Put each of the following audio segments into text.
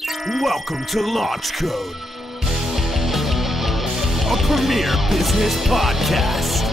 Welcome to Launch Code, a premier business podcast.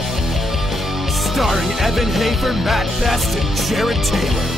Starring Evan Hafer, Matt Best, and Jarred Taylor.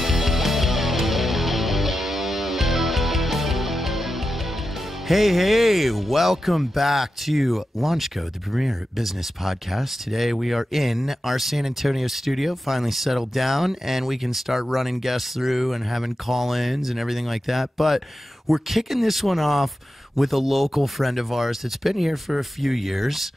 Hey, hey, welcome back to Launch Code, the premier business podcast. Today we are in our San Antonio studio, finally settled down, and we can start running guests through and having call ins and everything like that. But we're kicking this one off with a local friend of ours that's been here for a few years,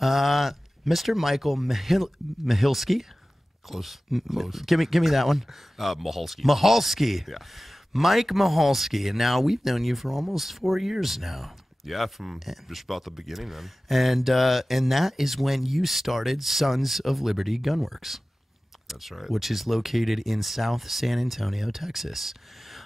uh, Mr. Michael Mihil- Mihilski. Close. Close. Give me, give me that one. Uh, Mihalski. Mihalski. yeah. Mike Mihalski. And now we've known you for almost four years now. Yeah, from just about the beginning then. and uh, and that is when you started Sons of Liberty Gunworks, That's right. which is located in South San Antonio, Texas.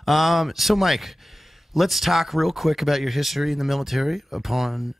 Um, so, Mike, let's talk real quick about your history in the military. Upon,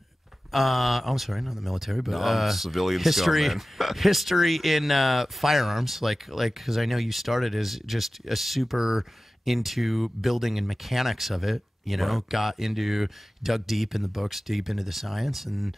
uh, I'm sorry, not the military, but No, I'm uh, civilian history, man. history in uh, firearms. Like, like because I know you started as just a super into building and mechanics of it. You know, Right. got into dug deep in the books, deep into the science, and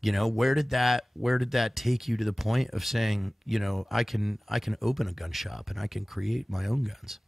you know where did that where did that take you to the point of saying you know i can i can open a gun shop and i can create my own guns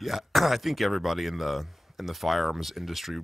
Yeah, I think everybody in the in the firearms industry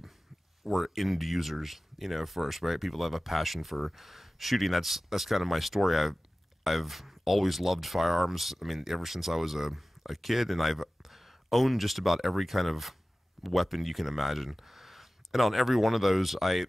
were end users, you know, first, right? People have a passion for shooting. That's that's kind of my story. I've I've always loved firearms. I mean, ever since I was a, a kid, and I've owned just about every kind of weapon you can imagine. And on every one of those, I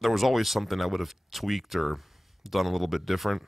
there was always something I would have tweaked or done a little bit different.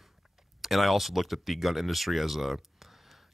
And I also looked at the gun industry as a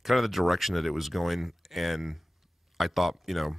kind of the direction that it was going and I thought, you know,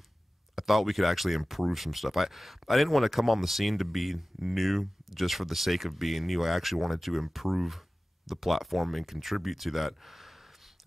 I thought we could actually improve some stuff. I I didn't want to come on the scene to be new just for the sake of being new. I actually wanted to improve the platform and contribute to that.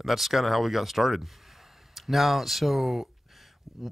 And that's kind of how we got started. now so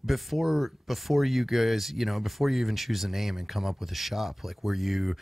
before before you guys you know before you even choose a name and come up with a shop like were you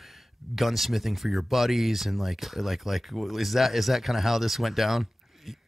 gunsmithing for your buddies and like like like is that is that kind of how this went down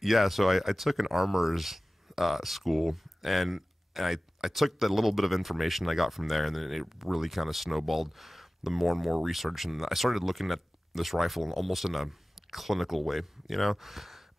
Yeah, so I, I took an armorer's uh, school, and, and I, I took the little bit of information I got from there, and then it really kind of snowballed. The more and more research, and I started looking at this rifle almost in a clinical way, you know.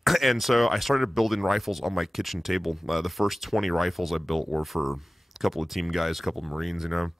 And so I started building rifles on my kitchen table. Uh, the first twenty rifles I built were for a couple of team guys, a couple of Marines, you know.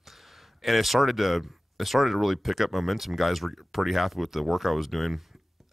And it started to it started to really pick up momentum. Guys were pretty happy with the work I was doing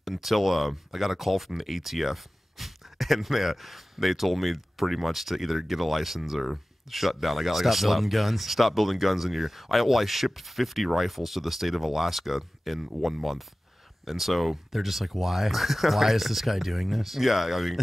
until uh, I got a call from the ATF, and uh, they told me pretty much to either get a license or shut down. I got like Stop a slap- building guns. Stop building guns in your. I well, I shipped fifty rifles to the state of Alaska in one month, and so they're just like why why is this guy doing this yeah, I mean.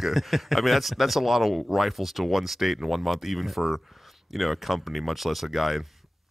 I mean that's that's a lot of rifles to one state in one month, even for you know a company, much less a guy,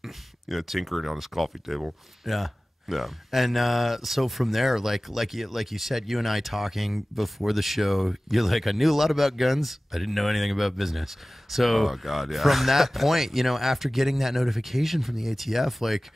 you know, tinkering on his coffee table. yeah Yeah. And uh, so from there, like like you like you said, you and I talking before the show, you're like, I knew a lot about guns. I didn't know anything about business. So Oh, God, yeah. from that point, you know, after getting that notification from the ATF, like,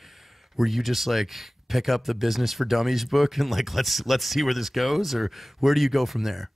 were you just like pick up the Business for Dummies book and like let's let's see where this goes, or where do you go from there?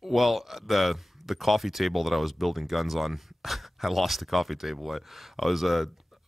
Well, the the coffee table that I was building guns on, I lost the coffee table. I, I was uh,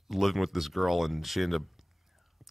living with this girl, and she ended up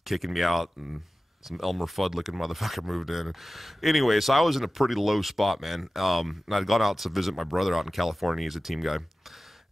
kicking me out, and some Elmer Fudd looking motherfucker moved in. Anyway, so I was in a pretty low spot, man. Um, and I'd gone out to visit my brother out in California. He's a team guy,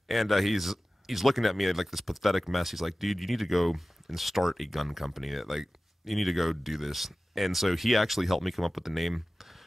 and uh, he's he's looking at me like this pathetic mess. He's like, "Dude, you need to go and start a gun company. Like, you need to go do this." And so he actually helped me come up with the name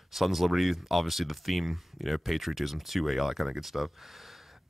Sons Liberty. Obviously, the theme, you know, patriotism, two A, all that kind of good stuff.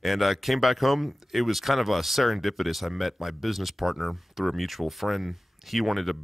And I came back home. It was kind of a serendipitous. I met my business partner through a mutual friend. He wanted to.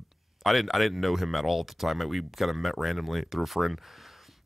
I didn't. I didn't know him at all at the time. We kind of met randomly through a friend,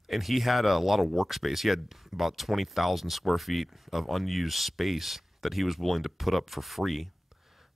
and he had a lot of workspace. He had about twenty thousand square feet of unused space that he was willing to put up for free,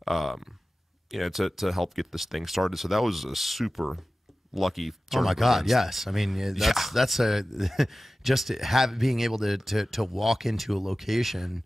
um, you know, to to help get this thing started. So that was a super lucky. Oh my God! Yes, I mean yeah, that's that's a just to have being able to, to to walk into a location,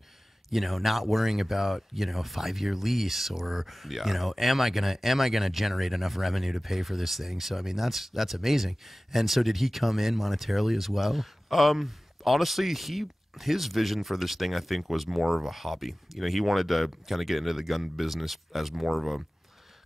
you know, not worrying about you know a five year lease or Yeah. you know, am I gonna am I gonna generate enough revenue to pay for this thing? So I mean that's that's amazing. And so did he come in monetarily as well? Um, honestly, he his vision for this thing, I think, was more of a hobby. You know, he wanted to kind of get into the gun business as more of a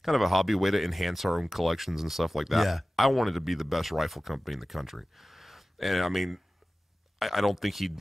kind of a hobby way to enhance our own collections and stuff like that. Yeah. I wanted to be the best rifle company in the country, and I mean, I, I don't think he,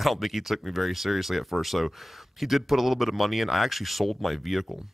I don't think he took me very seriously at first. So he did put a little bit of money in. I actually sold my vehicle,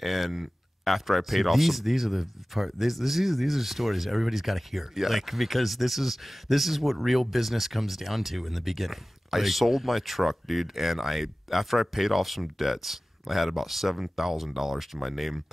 and after I paid off these some, these are the part these these these are stories everybody's got to hear. Yeah. Like because this is this is what real business comes down to in the beginning. I sold my truck, dude, and I after I paid off some debts, I had about seven thousand dollars to my name,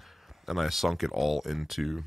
and I sunk it all into,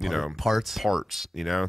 you know, parts. parts, you know,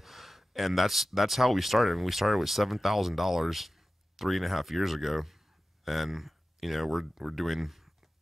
and that's that's how we started. And we started with seven thousand dollars three and a half years ago, and you know we're we're doing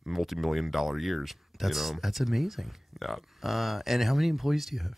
multi million dollar years. that's you know, that's amazing. yeah. Uh, and how many employees do you have?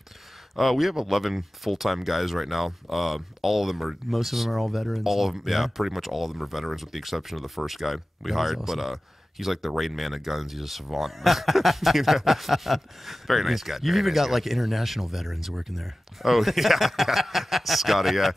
Uh, we have eleven full time guys right now. Uh, all of them are Most of them are all veterans. all of them, yeah, pretty much all of them are veterans, with the exception of the first guy we That hired. But awesome. uh, he's like the Rain Man of guns. He's a savant. You know? Very nice guy. You've even nice got guy. like international veterans working there. oh yeah, yeah. Scotty, yeah,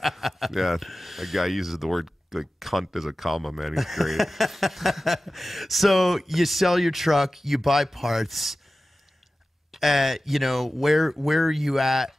yeah. That guy uses the word like cunt as a comma. Man, he's great. So you sell your truck, you buy parts. Uh, you know where where are you at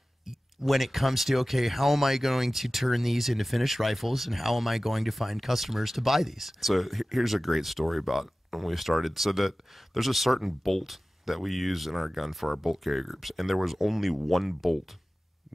when it comes to okay, how am I going to turn these into finished rifles, and how am I going to find customers to buy these? So here's a great story about when we started. So that there's a certain bolt that we use in our gun for our bolt carrier groups, and there was only one bolt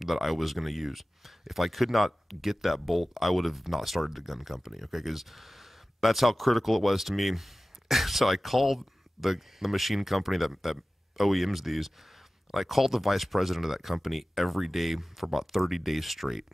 that I was going to use. If I could not get that bolt, I would have not started the gun company. Okay, because that's how critical it was to me. so I called the the machine company that that OEMs these. I called the vice president of that company every day for about 30 days straight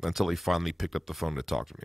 until he finally picked up the phone to talk to me.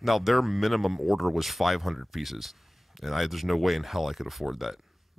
Now their minimum order was 500 pieces, and I there's no way in hell I could afford that.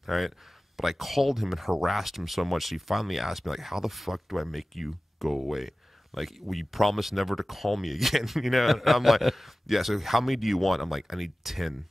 All right, but I called him and harassed him so much. He finally asked me like, "How the fuck do I make you go away? Like, will you promise never to call me again?" you know? And I'm like, "Yeah." So how many do you want? I'm like, "I need 10."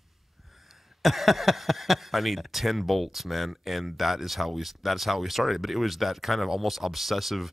I need 10 bolts, man, and that is how we that's how we started. But it was that kind of almost obsessive,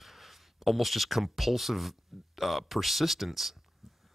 almost just compulsive uh, persistence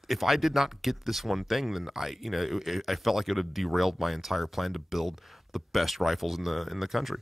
if I did not get this one thing, then I, you know, it, it- I felt like it would have derailed my entire plan to build the best rifles in the in the country,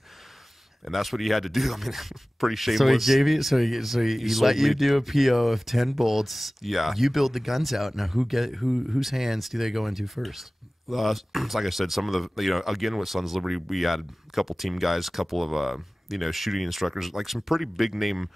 and that's what he had to do. I mean, pretty So he shameless. gave you so he, so he, he sold let you me- do a PO of ten bolts. Yeah. you build the guns out. Now who get who whose hands do they go into first? uh, like I said, some of the, you know, again with Sons of Liberty, we had a couple team guys, a couple of, uh, you know, shooting instructors, like some pretty big name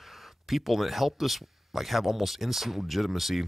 people that helped us like have almost instant legitimacy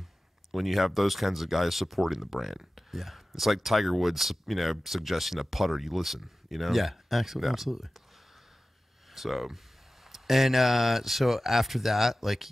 when you have those kinds of guys supporting the brand. Yeah, It's like Tiger Woods, you know, suggesting a putter, you listen, you know? yeah, absolutely, Yeah. absolutely. So And uh, so after that, like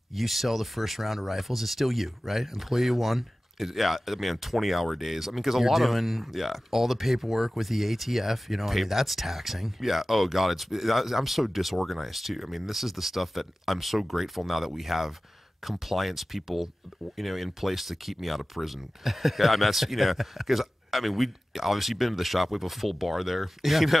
you sell the first round of rifles. It's still you, right? Employee one. It, yeah, I mean, twenty hour days. I mean, because a You're lot doing of yeah, all the paperwork with the ATF. You know, I mean, that's taxing. yeah. Oh God, it's I'm so disorganized too. I mean, this is the stuff that I'm so grateful now that we have compliance people, you know, in place to keep me out of prison. I mean, that's you know, because I mean, we obviously been to the shop. We have a full bar there. Yeah. You know,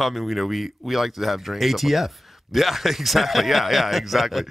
I mean, you know, we we like to have drinks. stuff like- ATF. Yeah, exactly. Yeah, yeah, exactly.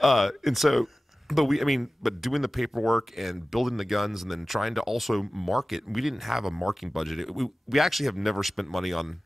Uh, and so, but we, I mean, but doing the paperwork and building the guns and then trying to also market, we didn't have a marketing budget. It- we, we actually have never spent money on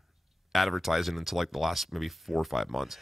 advertising until like the last maybe four or five months.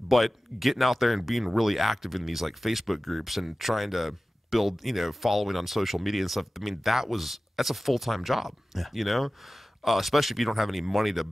But getting out there and being really active in these like Facebook groups and trying to build, you know, following on social media and stuff. I mean, that was that's a full time job. Yeah. You know, uh, especially if you don't have any money to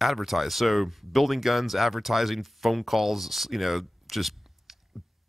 advertise. So building guns, advertising, phone calls, you know, just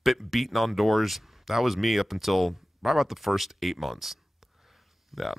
bit, beating on doors. That was me up until right about the first eight months. Yeah.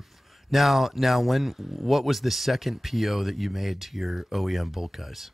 Now, now, when what was the second PO that you made to your OEM bulk guys?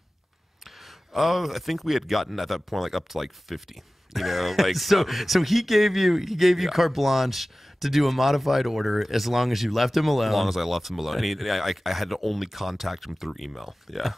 Oh, I think we had gotten at that point like up to like fifty. You know, like So, so he gave you he gave you carte blanche to do a modified order as long as you left him alone. as long as I left him alone. And he, I, I had to only contact him through email. Yeah.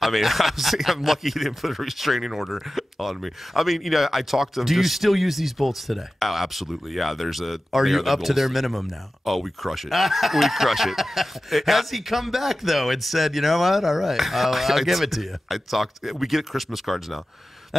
I mean, I I'm lucky he didn't put a restraining order on me. I mean, you know, I talked to him. do you still use these bolts today? oh, absolutely. Yeah. There's a. Are you the up to their minimum now? Oh, we crush it. we crush it. Has he come back though and said, you know what? All right, I'll, I'll I give it to you. I talked. We get Christmas cards now.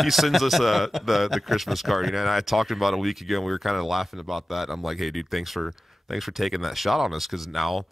He sends us uh, the the Christmas card, you know. And I talked to him about a week ago, and we were kind of laughing about that. I'm like, hey, dude, thanks for thanks for taking that shot on us because now,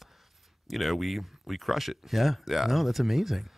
you know, we we crush it. Yeah. Yeah. No, that's amazing.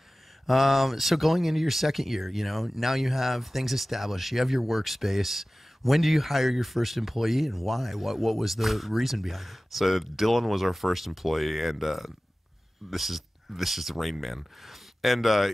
Um, so going into your second year, you know, now you have things established. You have your workspace. When do you hire your first employee and why? What what was the reason behind it? So Dylan was our first employee, and uh, this is this is the Rain Man, and uh,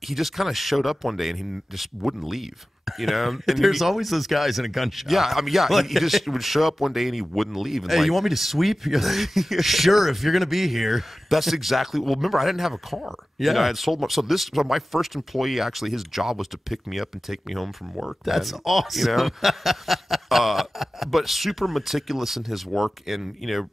he just kind of showed up one day and he just wouldn't leave. You know, and There's he- always those guys in a gun shop. yeah, I mean, yeah, he, he just would show up one day and he wouldn't leave. And Hey, like, you want me to sweep? Like, sure, if you're gonna be here. That's exactly. Well, remember, I didn't have a car. You know, Yeah. I had sold my. So this, so my first employee actually, his job was to pick me up and take me home from work. That's man. awesome. You know, uh, but super meticulous in his work, and you know,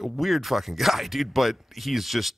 a weird fucking guy, dude. But he's just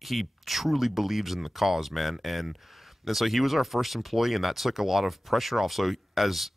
he truly believes in the cause, man, and and so he was our first employee, and that took a lot of pressure off. So as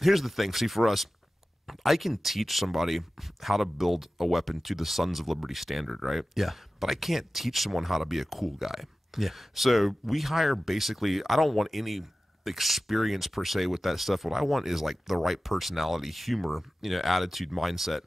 here's the thing, see, for us, I can teach somebody how to build a weapon to the Sons of Liberty standard, right? Yeah. But I can't teach someone how to be a cool guy. Yeah. So we hire basically, I don't want any experience per se with that stuff. What I want is like the right personality, humor, you know, attitude, mindset.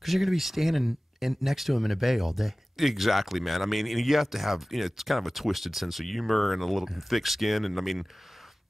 Because you're gonna be standing in, next to him in a bay all day. Exactly, man. I mean, and you have to have, you know, it's kind of a twisted sense of humor and a little thick skin. And I mean,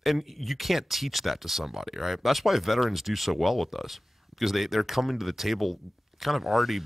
and you can't teach that to somebody, right? That's why veterans do so well with us because they, they're coming to the table kind of already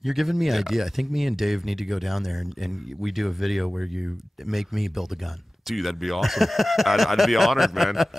You're giving me an idea. I think me and Dave need to go down there and, and we do a video where you make me build a gun. Dude, that'd be awesome. I'd, I'd be honored, man.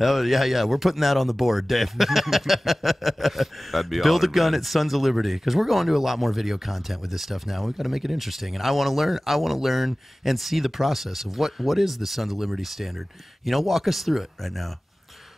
Oh yeah, yeah. We're putting that on the board, Dave. That'd be build a gun man. at Sons of Liberty because we're going to a lot more video content with this stuff now. We've got to make it interesting, and I want to learn. I want to learn and see the process of what what is the Sons of Liberty standard. You know, walk us through it right now.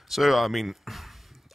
So, I mean,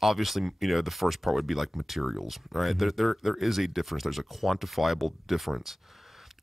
obviously, you know, the first part would be like materials, right? Mm-hmm. There, there, there is a difference. There's a quantifiable difference,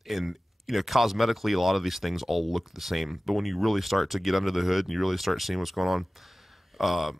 and you know, cosmetically, a lot of these things all look the same. But when you really start to get under the hood and you really start seeing what's going on, uh,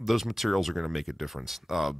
those materials are going to make a difference. Uh,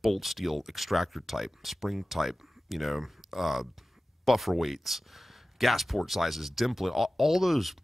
bolt steel, extractor type, spring type, you know, uh, buffer weights, gas port sizes, dimpling, all, all those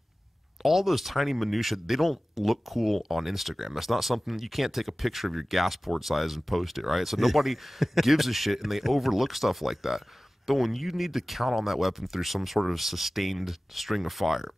all those tiny minutia they don't look cool on instagram that's not something you can't take a picture of your gas port size and post it right so nobody gives a shit and they overlook stuff like that but when you need to count on that weapon through some sort of sustained string of fire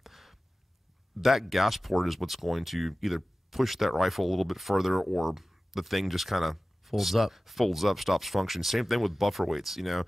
that gas port is what's going to either push that rifle a little bit further or the thing just kind of Folds up. folds up, stops function. Same thing with buffer weights. You know,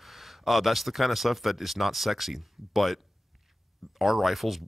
uh, that's the kind of stuff that is not sexy, but our rifles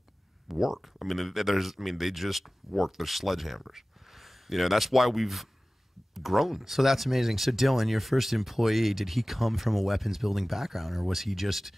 work. I mean, there's, I mean, they just work. They're sledgehammers. You know, that's why we've grown. So that's amazing. So Dylan, your first employee, did he come from a weapons building background, or was he just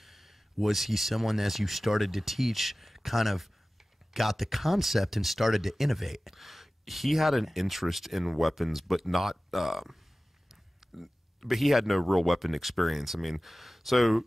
was he someone as you started to teach, kind of got the concept and started to innovate? He had an interest in weapons, but not. Uh, but he had no real weapon experience. I mean, so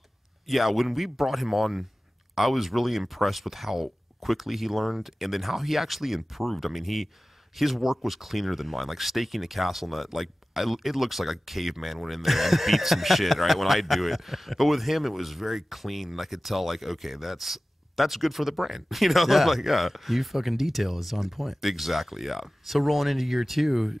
yeah, when we brought him on, I was really impressed with how quickly he learned, and then how he actually improved. I mean, he his work was cleaner than mine. Like staking a castle nut, like I, it looks like a caveman went in there and beat some shit right when I do it. But with him, it was very clean. And I could tell, like, okay, that's that's good for the brand. You know, Yeah. like yeah, You fucking detail is on point. exactly, yeah. So rolling into year two,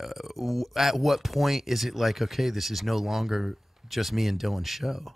uh, at what point is it like, okay, this is no longer just me and Dylan's show?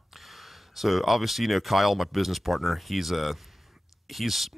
So obviously, you know, Kyle, my business partner, he's a he's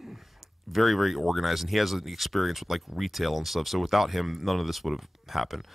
very very organized and he has an experience with like retail and stuff. So without him, none of this would have happened.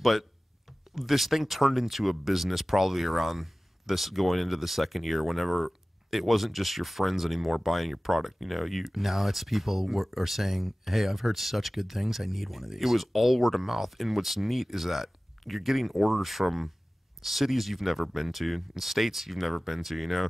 But this thing turned into a business probably around this going into the second year whenever it wasn't just your friends anymore buying your product. You know, you Now it's people were, are saying, "Hey, I've heard such good things. I need one of these." it was all word of mouth. And what's neat is that you're getting orders from cities you've never been to, and states you've never been to. You know,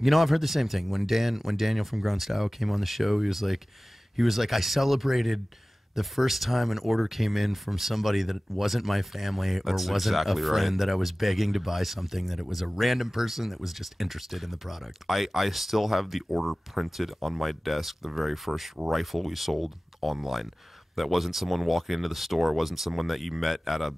You know, I've heard the same thing. When Dan, when Daniel from Grunt Style came on the show, he was like, he was like, I celebrated the first time an order came in from somebody that wasn't my family or That's wasn't exactly a right. friend that I was begging to buy something. That it was a random person that was just interested in the product. I, I still have the order printed on my desk, the very first rifle we sold online. That wasn't someone walking into the store, wasn't someone that you met at a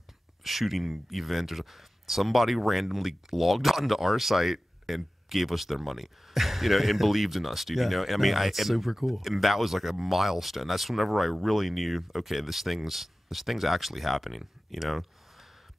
shooting event or so- somebody randomly logged onto our site gave us their money. You know, and believed in us, dude. Yeah. You know, I mean I and, super cool. And that was like a milestone. That's whenever I really knew, okay, this thing's this thing's actually happening, you know.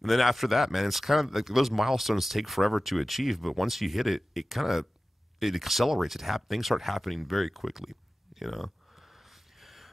And then after that, man, it's kind of like those milestones take forever to achieve, but once you hit it, it kind of it accelerates. It hap- things start happening very quickly. You know.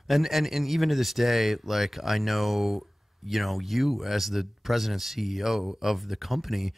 And and and even to this day, like I know, you know, you as the president CEO of the company,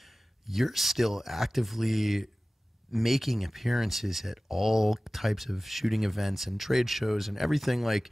you're still actively making appearances at all types of shooting events and trade shows and everything like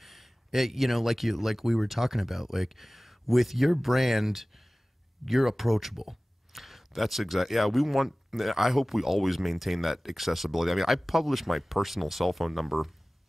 you know like you like we were talking about like with your brand you're approachable That's exactly. Yeah, we want. I hope we always maintain that accessibility. I mean, I publish my personal cell phone number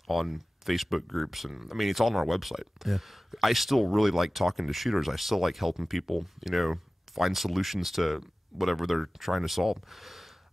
on Facebook groups, and I mean, it's on our website. Yeah. I still really like talking to shooters. I still like helping people. You know, find solutions to whatever they're trying to solve.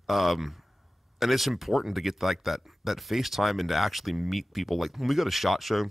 Um, and it's important to get like that that FaceTime and to actually meet people. Like when we go to Shot Show,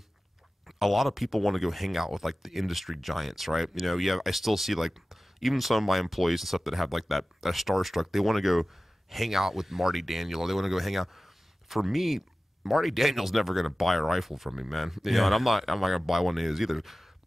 a lot of people want to go hang out with like the industry giants, right? You know, yeah, I still see like even some of my employees and stuff that have like that that starstruck. They want to go hang out with Marty Daniel, or they want to go hang out. For me, Marty Daniel's never going to buy a rifle from me, man. You know, Yeah. and I'm not I'm not going to buy one of his either.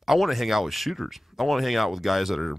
I want to hang out with shooters. I want to hang out with guys that are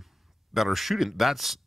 that are shooting. That's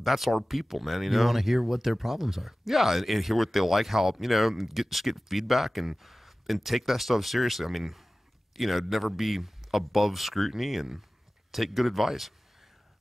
that's our people, man. You you know, want to hear what their problems are yeah, and, and hear what they like, how you know, get just get feedback and and take that stuff seriously. I mean, you know, never be above scrutiny and take good advice.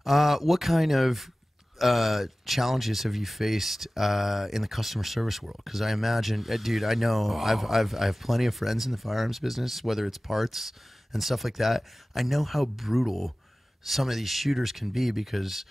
Uh, what kind of uh, challenges have you faced uh, in the customer service world? Because I imagine, uh, dude, I know I've, I've I have plenty of friends in the firearms business, whether it's parts and stuff like that. I know how brutal some of these shooters can be because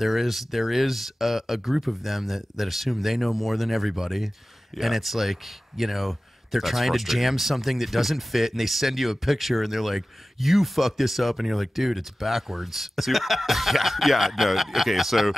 there is there is a, a group of them that that assume they know more than everybody, Yeah. and it's like you know. They're That's trying to jam something that doesn't fit, and they send you a picture, and they're like, "You fucked this up," and you're like, "Dude, it's backwards." So, yeah, yeah, no, okay. So,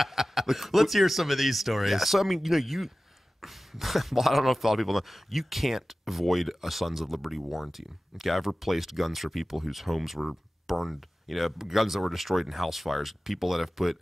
look, Let's hear some of these stories. yeah, so I mean, you know, you. well, I don't know if a lot of people know. You can't avoid a Sons of Liberty warranty. Okay, I've replaced guns for people whose homes were burned. You know, guns that were destroyed in house fires. People that have put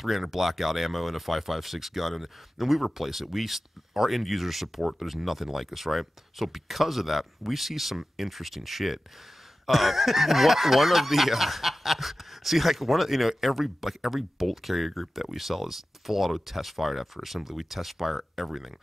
300 blackout ammo in a 5.56 gun, and and we replace it. We our end user support. There's nothing like us, right? So because of that, we see some interesting shit. Uh, one, one of the uh, see like one of you know every like every bolt carrier group that we sell is full auto test fired after assembly. We test fire everything,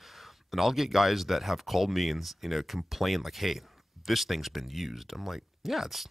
and I'll get guys that have called me and you know complain like, "Hey, this thing's been used." I'm like, "Yeah, it's."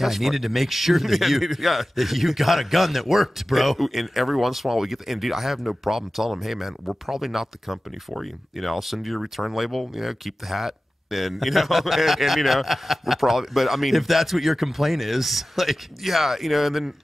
Yeah, I needed to make sure that you Yeah. that you got a gun that worked, bro. And, and every once in a while, we get the, and dude, I have no problem telling them, hey, man, we're probably not the company for you. You know, I'll send you a return label, you know, keep the hat. And, you know, and, and, you know, we're probably, but I mean, If that's what your complaint is, like, yeah, you know, and then,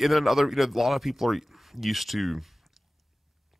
and then other, you know, a lot of people are used to,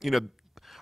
you know,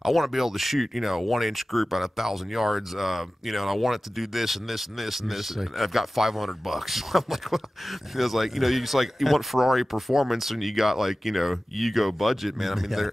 I want to be able to shoot, you know, a one inch group at a thousand yards, uh, you know, and I want it to do this and this and this and this. like- and I've got 500 bucks. I'm like, well, it was like, you know, you just like, you want Ferrari performance and you got like, you know, you go budget, man. I mean, there,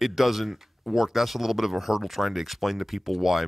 it doesn't work. That's a little bit of a hurdle trying to explain to people why.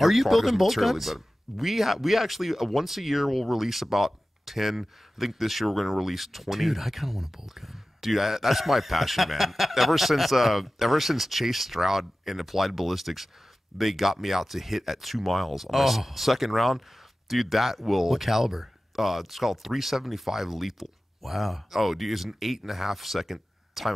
Are you building bolt guns? better. We ha- we actually uh, once a year we'll release about 10. I think this year we're going to release 20 dude, I kind of want a bolt gun. Dude, I, that's my passion, man. ever since uh, ever since Chase Stroud and Applied Ballistics, they got me out to hit at two miles on my Oh. second round. Dude, that will. What caliber? Uh, it's called 375 lethal. Wow, Oh, dude, it's an eight and a half second time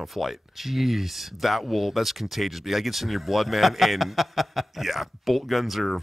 of flight. jeez. That will. That's contagious. That gets in your blood, man. And yeah, bolt guns are.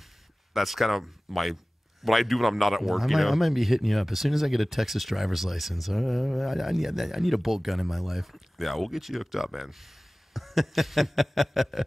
That's kind of my what I do when I'm not at work. I you might, know. I might be hitting you up as soon as I get a Texas driver's license. Uh, I, I need I need a bolt gun in my life. yeah, we'll get you hooked up, man.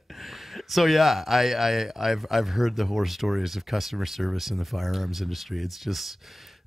So yeah, I, I I've I've heard the horror stories of customer service in the firearms industry. It's just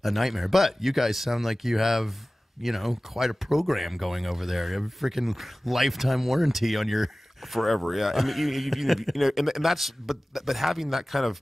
a nightmare. But you guys sound like you have you know quite a program going over there. You have a freaking lifetime warranty on your. forever yeah i mean you, you, you, you know and, and that's but but having that kind of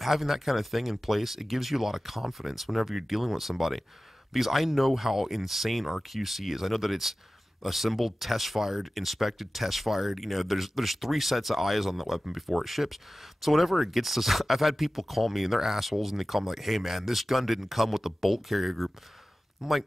having that kind of thing in place it gives you a lot of confidence whenever you're dealing with somebody. Because i know how insane our qc is. I know that it's assembled test fired inspected test fired. You know there's there's three sets of eyes on that weapon before it ships. So whenever it gets to i've had people call me and they're assholes and they call me like hey man this gun didn't come with the bolt carrier group. I'm like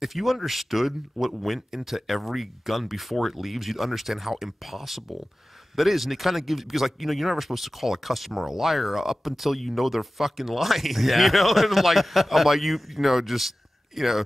if you understood what went into every gun before it leaves, you'd understand how impossible that is. And it kind of gives because like you know you're never supposed to call a customer a liar up until you know they're fucking lying. Yeah. You know, and I'm like I'm like you you know just you know,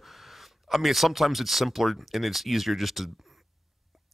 I mean sometimes it's simpler and it's easier just to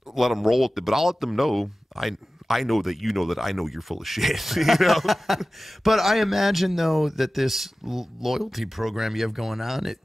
let them roll with it. But I'll let them know I I know that you know that I know you're full of shit. you know? But I imagine though that this loyalty program you have going on, it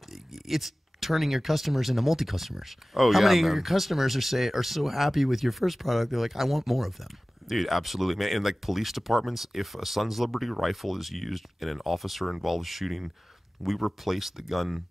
it's turning your customers into multi customers. Oh, How yeah, many man. of your customers are say are so happy with your first product? They're like, I want more of them. Dude, absolutely, man. In like police departments, if a Sons Liberty rifle is used in an officer-involved shooting, we replace the gun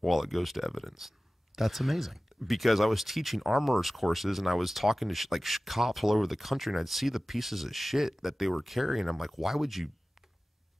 while it goes to evidence. That's amazing. Because I was teaching armorers courses and I was talking to sh- like sh- cops all over the country, and I'd see the pieces of shit that they were carrying. I'm like, why would you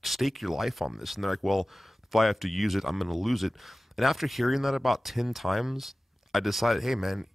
stake your life on this? And they're like, well, if I have to use it, I'm going to lose it. And after hearing that about 10 times, I decided, hey, man,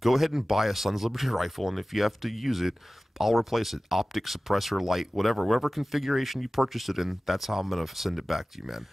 go ahead and buy a Sons Liberty rifle, and if you have to use it, I'll replace it. Optic suppressor, light, whatever, whatever configuration you purchase it in, that's how I'm going to send it back to you, man.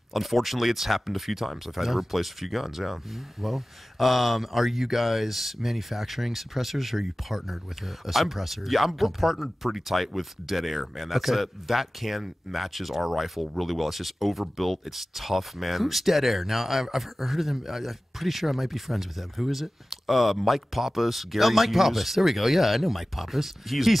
Unfortunately, it's happened a few times. I've had to replace a few guns. Yeah, Well, um, are you guys manufacturing suppressors, or are you partnered with a, a I'm suppressor? Yeah, I'm we're partnered pretty tight with Dead Air, man. That's Okay. a that can matches our rifle really well. It's just overbuilt. It's tough, man. Who's Dead Air? Now I've, I've heard of them. I, I'm pretty sure I might be friends with them. Who is it? Uh, Mike Pappas, Gary. oh, Mike Hughes. Pappas. There we go. Yeah, I know Mike Pappas. He's, he's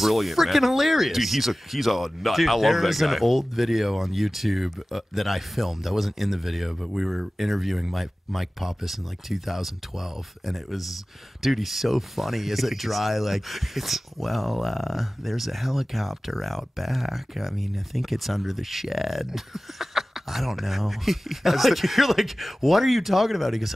brilliant, Freaking man. hilarious, dude. He's a he's a nut. Dude, I love that guy. an old video on YouTube uh, that I filmed. I wasn't in the video, but we were interviewing Mike Mike Pappas in like 2012, and it was, dude, he's so funny. Is it dry? Like, it's well, uh, there's a helicopter out back. I mean, I think it's under the shed. I don't know. like, you're like, what are you talking about? He goes,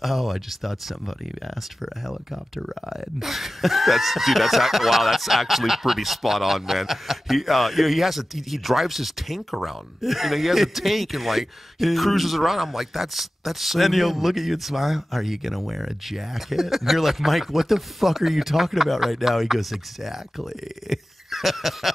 oh, I just thought somebody asked for a helicopter ride. That's dude. That's act- wow. That's actually pretty spot on, man. He, uh, you know, he has a he, he drives his tank around. You know, he has a tank and like he cruises around. I'm like, that's that's so. Then he'll look at you and smile. Are you gonna wear a jacket? And you're like, Mike, what the fuck are you talking about right now? He goes, exactly.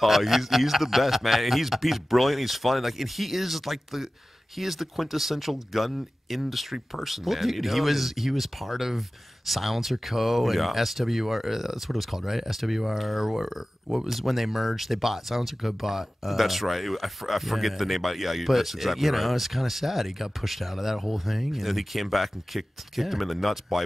Oh, he's he's the best, man. And he's he's brilliant. He's fun. Like, and he is like the he is the quintessential gun industry person, Well, man. dude, you know? he was he was part of Silencer Co. and Yeah. SWR. uh, That's what it was called, right? SWR. Or what was when they merged? They bought Silencer Co. Bought. Uh, That's right. I, f- I forget yeah. the name, but yeah, you, but that's exactly you right. know, it's kind of sad. He got pushed out of that whole thing. And, and he came back and kicked kicked Yeah. him in the nuts by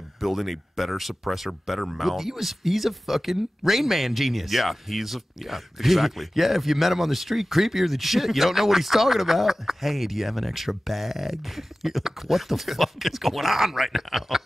building a better suppressor, better Well, mount. he was he's a fucking Rain Man genius. yeah, he's a yeah, exactly. yeah, if you met him on the street, creepier than shit. You don't know what he's talking about. hey, do you have an extra bag? Like, what the fuck is going on right now?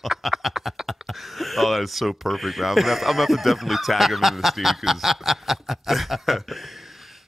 Oh, that is so perfect, man. I'm gonna have, I'm gonna have to definitely tag him in this dude because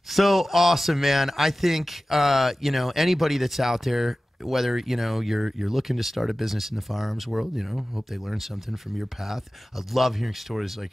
So awesome, man. I think uh, you know anybody that's out there, whether you know you're you're looking to start a business in the firearms world, you know, hope they learn something from your path. I love hearing stories like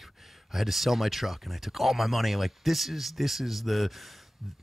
I had to sell my truck and I took all my money. Like this is this is the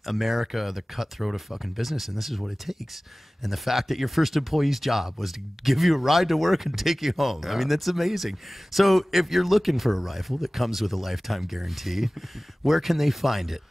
America, the cutthroat of fucking business, and this is what it takes. And the fact that your first employee's job was to give you a ride to work and take you home. I mean, that's amazing. So if you're looking for a rifle that comes with a lifetime guarantee, where can they find it?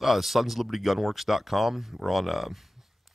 uh, sunslibertygunworks.com. We're on uh,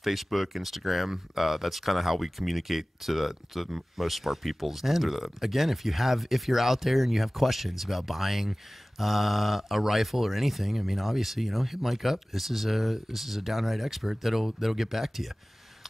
Facebook, Instagram. Uh, that's kind of how we communicate to the, to most of our people. And through the again, if you have, if you're out there and you have questions about buying uh, a rifle or anything, I mean, obviously, you know, hit Mike up. This is a this is a downright expert that'll that'll get back to you.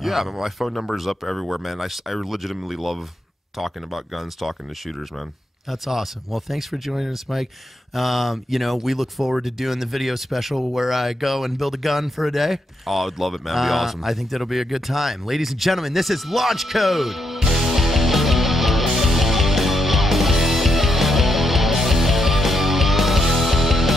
Yeah, Um, my phone number is up everywhere, man. I, I legitimately love talking about guns, talking to shooters, man. That's awesome. Well, thanks for joining us, Mike. Um, you know, we look forward to doing the video special where I go and build a gun for a day. Oh, I would love it, man. It'd be Uh, awesome. I think that'll be a good time. Ladies and gentlemen, this is Launch Code.